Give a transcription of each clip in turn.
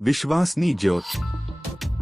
વિશ્વાસની જ્યોત.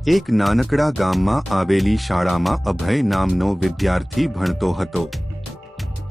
એક નાનકડા ગામમાં આવેલી શાળામાં અભય નામનો વિદ્યાર્થી ભણતો હતો.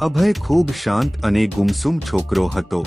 અભય ખૂબ શાંત અને ગુમસુમ છોકરો હતો.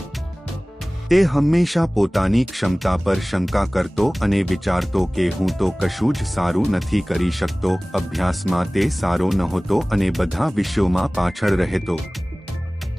તે હંમેશા પોતાની ક્ષમતા પર શંકા કરતો અને વિચારતો કે હું તો કશું જ સારું નથી કરી શકતો, અભ્યાસમાં તે સારો નહોતો અને બધા વિષયોમાં પાછળ રહેતો.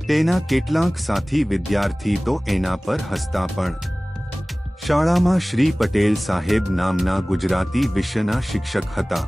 તેના કેટલાક સાથી વિદ્યાર્થી તો એના પર હસતા પણ. શાળામાં શ્રી પટેલ સાહેબ નામના ગુજરાતી વિષયના શિક્ષક હતા.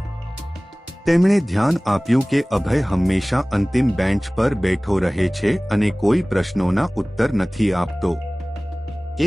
તેમણે ધ્યાન આપ્યું કે અભય હંમેશા અંતિમ બેન્ચ પર બેઠો રહે છે અને કોઈ પ્રશ્નોના ઉત્તર નથી આપતો.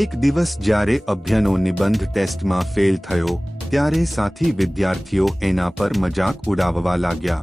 એક દિવસ જ્યારે અભ્યનો નિબંધ ટેસ્ટમાં ફેલ થયો, ત્યારે સાથી વિદ્યાર્થીઓ એના પર મજાક ઉડાવવા લાગ્યા.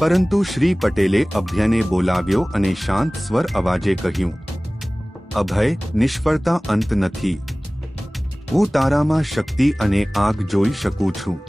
પરંતુ શ્રી પટેલે અભ્યને બોલાવ્યો અને શાંત સ્વર અવાજે કહ્યું, અભય, નિષ્ફળતા અંત નથી. હું તારામાં શક્તિ અને આગ જોઈ શકું છું.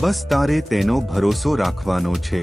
બસ તારે તેનો ભરોસો રાખવાનો છે.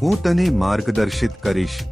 હું તને માર્ગદર્શિત કરીશ.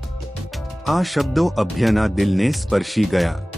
આ શબ્દો અભ્યના દિલને સ્પર્શી ગયા.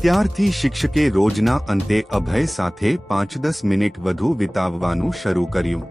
ત્યારથી શિક્ષકે રોજના અંતે અભય સાથે પાંચ દસ મિનિટ વધુ વિતાવવાનું શરૂ કર્યું.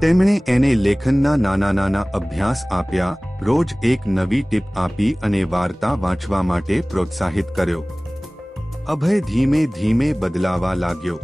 તેમણે એને લેખનના નાના નાના અભ્યાસ આપ્યા, રોજ એક નવી ટીપ આપી અને વાર્તા વાંચવા માટે પ્રોત્સાહિત કર્યો. અભય ધીમે ધીમે બદલાવા લાગ્યો.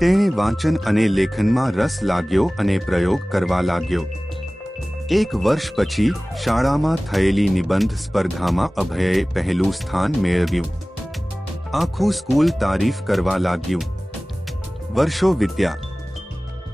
તેણે વાંચન અને લેખનમાં રસ લાગ્યો અને પ્રયોગ કરવા લાગ્યો. એક વર્ષ પછી શાળામાં થયેલી નિબંધ સ્પર્ધામાં અભયે પહેલું સ્થાન મેળવ્યું. આખું સ્કૂલ તારીફ કરવા લાગ્યું. વર્ષો વિત્યા.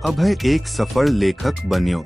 અભય એક સફળ લેખક બન્યો.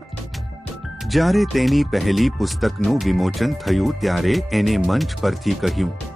જ્યારે તેની પહેલી પુસ્તકનું વિમોચન થયું ત્યારે એને મંચ પરથી કહ્યું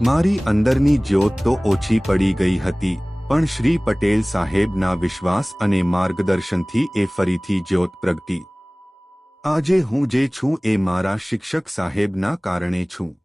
મારી અંદરની જ્યોત તો ઓછી પડી ગઈ હતી, પણ શ્રી પટેલ સાહેબના વિશ્વાસ અને માર્ગદર્શનથી એ ફરીથી જ્યોત પ્રગટી. આજે હું જે છું એ મારા શિક્ષક સાહેબના કારણે છું.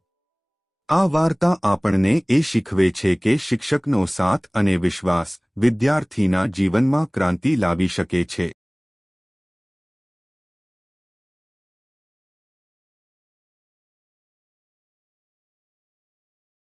આ વાર્તા આપણને એ શીખવે છે કે શિક્ષકનો સાથ અને વિશ્વાસ વિદ્યાર્થીના જીવનમાં ક્રાંતિ લાવી શકે છે.